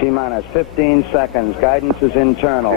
T-minus 15 seconds. Guidance is internal.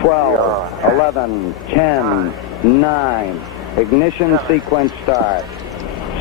12, 11, 10, 9. Ignition sequence start.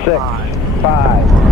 6, 5,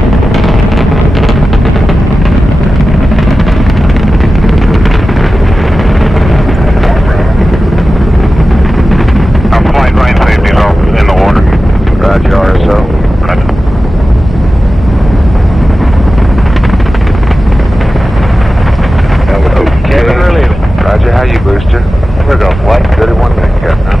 Roger, how you, Booster? We're going flight. Good at one thing, Captain.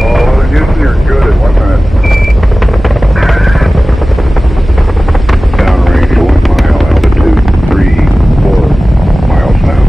Oh, Houston, you're good at one minute. Downrange one mile, altitude three, four miles now.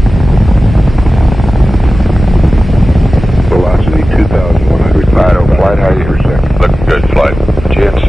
Velocity 2,100 Fido, flight, how you? per second. Looking good, flight. GNC?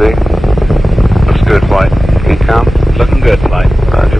Looks good, flight. EECOM? Looking good, flight. Roger.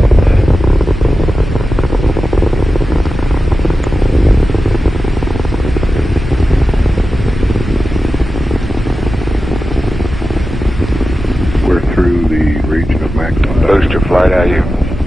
We're through the region of maximum. Booster, flight, how you?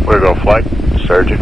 We're go flight. Surgeon?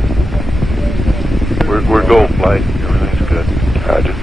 We're, we're go flight. Everything's good. Roger.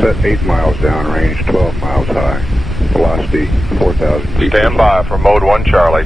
Set 8 miles downrange, 12 miles high. Velocity 4,000 feet. Stand by for mode one, Charlie.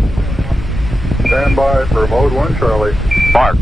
Stand by for mode 1, Charlie. Mark.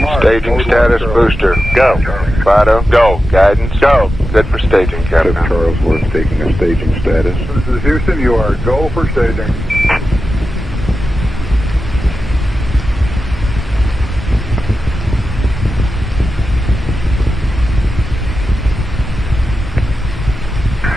Mark, Staging status, booster. Go. Fido. Go. Guidance. Go. Good for staging, Ship Captain. Charlesworth taking a staging status. This is Houston. You are go for staging.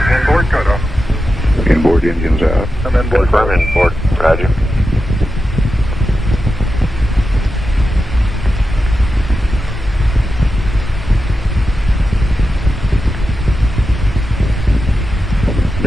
Inboard cutoff. Inboard engines out. I'm inboard. Confirm inboard. Roger.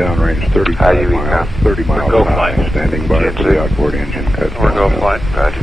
Downrange 35 How you eat miles. 30 miles go high. flight. Standing by Can't for the outboard engine cut. We're go down. flight. Roger.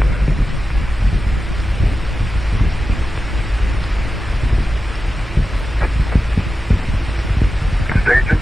Staging.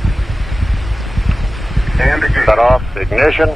And again. Cut off. Ignition.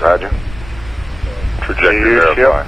Roger. Trajectory verified.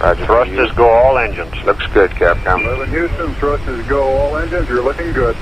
Roger. Thrusters go all engines. Looks good, Capcom. 11 Houston, thrusters go. All engines, you're looking good.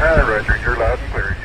All right, Roger. You're loud and clear.